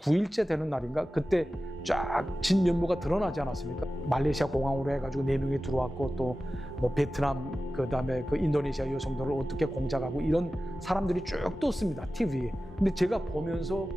9일째 되는 날인가 그때 쫙 진면모가 드러나지 않았습니까? 말레이시아 공항으로 해가지고 네 명이 들어왔고 또 뭐 베트남 그다음에 그 인도네시아 여성들을 어떻게 공작하고 이런 사람들이 쭉 떴습니다 TV에. 근데 제가 보면서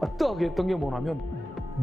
아, 뜨하게 했던 게 뭐냐면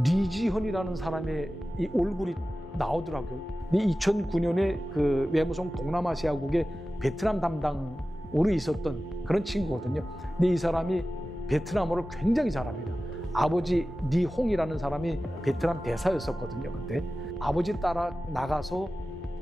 리지헌이라는 사람의 이 얼굴이 나오더라고요. 2009년에 그 외무성 동남아시아국의 베트남 담당으로 있었던 그런 친구거든요. 근데 이 사람이 베트남어를 굉장히 잘합니다. 아버지 니홍이라는 사람이 베트남 대사였었거든요. 그때 아버지 따라 나가서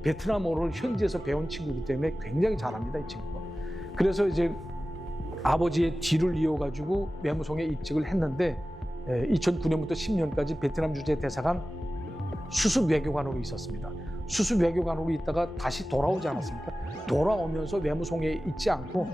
베트남어를 현지에서 배운 친구이기 때문에 굉장히 잘합니다. 이 친구가. 그래서 이제 아버지의 뒤를 이어가지고 외무성에 입직을 했는데 2009년부터 10년까지 베트남 주재 대사관 수습 외교관으로 있었습니다. 수습 외교관으로 있다가 다시 돌아오지 않았습니까? 돌아오면서 외무성에 있지 않고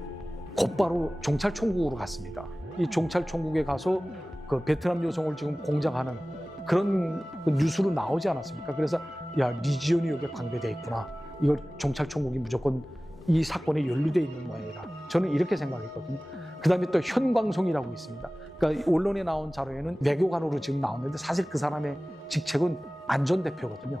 곧바로 종찰총국으로 갔습니다. 이 종찰총국에 가서 그 베트남 여성을 지금 공작하는 그런 그 뉴스로 나오지 않았습니까? 그래서 야 리지온이 여기에 관계돼 있구나. 이걸 종찰총국이 무조건 이 사건에 연루돼 있는 모양이다. 저는 이렇게 생각했거든요. 그다음에 또 현광송이라고 있습니다. 그러니까 언론에 나온 자료에는 외교관으로 지금 나왔는데 사실 그 사람의 직책은 안전대표거든요.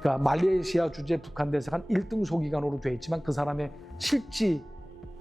그러니까 말레이시아 주재 북한 대사관 1등 소기관으로 돼 있지만 그 사람의 실지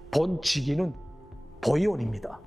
본 직위는 보위원입니다.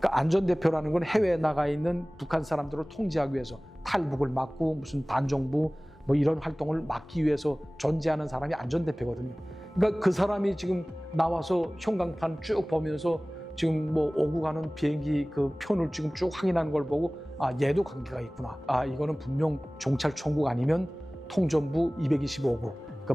그러니까 안전대표라는 건 해외에 나가 있는 북한 사람들을 통제하기 위해서 탈북을 막고 무슨 반정부 뭐 이런 활동을 막기 위해서 존재하는 사람이 안전대표거든요. 그러니까 그 사람이 지금 나와서 형광판 쭉 보면서 지금 뭐 오고 가는 비행기 그 편을 지금 쭉 확인하는 걸 보고 아 얘도 관계가 있구나. 아 이거는 분명 종찰총국 아니면 통전부 225국 그러니까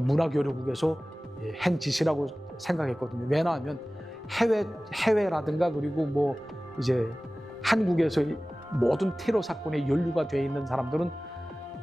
문화교류국에서 예, 한 짓이라고 생각했거든요. 왜냐하면 해외 해외라든가 그리고 뭐 이제 한국에서 이 모든 테러 사건에 연루가 돼 있는 사람들은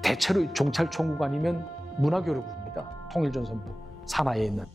대체로 종찰총국 아니면 문화교류국입니다. 통일전선부 산하에 있는.